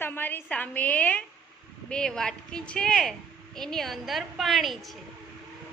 તમારી સામે બે વાટકી છે, એની અંદર પાણી છે.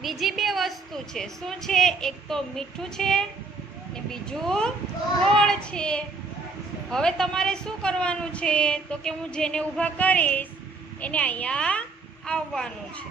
બીજી બે વસ્તુ છે, શું છે? એક તો મીઠું છે ને બીજું ગોળ છે. હવે તમારે શું કરવાનું છે? તો કે હું જેને ઊભા કરીશ, એને અહીંયા આવવાનું છે.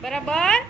બરાબર?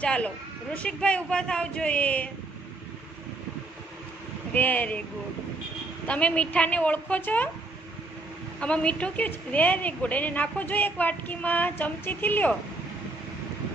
ચાલો, ઋષિકભાઈ ઊભા થાવ જોઈએ. વેરી ગુડ તમે મીઠાને ઓળખો છો? આમાં મીઠું કયું છે? વેરી ગુડ એને નાખો જોઈએ એક વાટકીમાં. ચમચીથી લ્યો.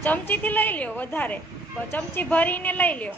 ચમચીથી લઈ લ્યો વધારે. ચમચી ભરીને લઈ લ્યો.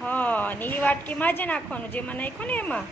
હા, અને એ વાટકીમાં જ નાખવાનું. જેમાં નાખ્યું ને એમાં.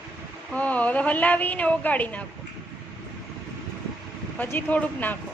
હા, હવે હલાવીને ઓગાળી નાખો. હજી થોડુંક નાખો.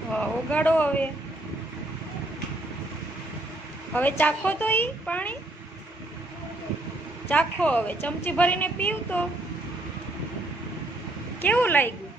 હા, ઓગાળો હવે. હવે ચાખો તો એ પાણી? ચાખો હવે, ચમચી ભરીને પીવ તો. કેવું લાગ્યું?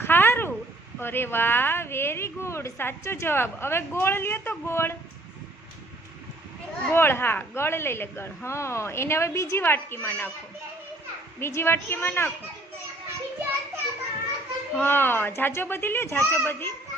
ખારું. અરે વાહ વેરી ગુડ સાચો જવાબ. હવે ગોળ લ્યો તો ગોળ. ગોળ, હા, ગળ લઈ લે, ગળ. હા, એને હવે બીજી વાટકીમાં નાખો. બીજી વાટકીમાં નાખો. હા, જાજો બધી લ્યો, જાજો બધી.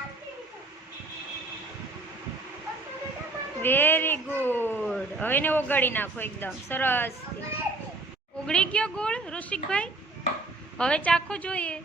વેરી ગુડ હવે ને ઓગાળી નાખો એકદમ. સરસ. ઓગળી ગયો ગોળ, ઋષિકભાઈ? હવે ચાખો જોઈએ.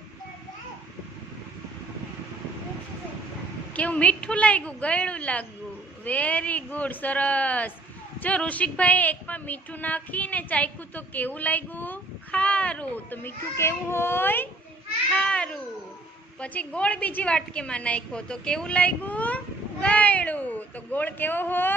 કેવું મીઠું લાગ્યું, ગળ્યું લાગ્યું. વેરી ગુડ સરસ. જો ઋષિકભાઈ એકમાં મીઠું નાખીને ચાખ્યું તો કેવું લાગ્યું? ખારું. તો મીઠું કેવું હોય? ખારું. પછી ગોળ બીજી વાટકીમાં નાખ્યો તો કેવું લાગ્યું? ગળ્યું. તો ગોળ કેવો હોય?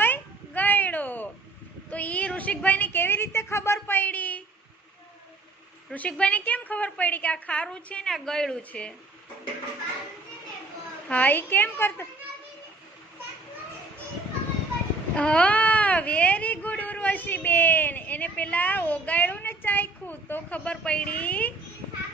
તો એ ઋષિકભાઈને કેવી રીતે ખબર પડી? ઋષિકભાઈને કેમ ખબર પડી કે આ ખારું છે ને આ ગળ્યું છે? હા એ કેમ કરતા? હા વેરી ગુડ ઉર્વશી બેન એને પેલા ઓગાળ્યું ને ચાખ્યું તો ખબર પડી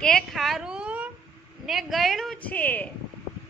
કે ખારું ને ગળ્યું છે.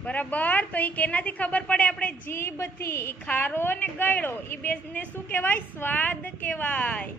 બરાબર? તો એ કેનાથી ખબર પડે આપણે જીભથી? એ ખારો ને ગળ્યો. એ બેને શું કહેવાય? સ્વાદ કહેવાય.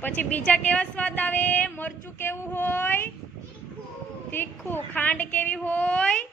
પછી બીજા કેવા સ્વાદ આવે? મરચું કેવું હોય? તીખું. ખાંડ કેવી હોય?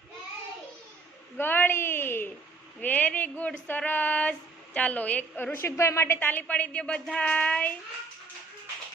ગળી. વેરી ગુડ સરસ. ચાલો, એક ઋષિકભાઈ માટે તાલી પાડી દો બધાય.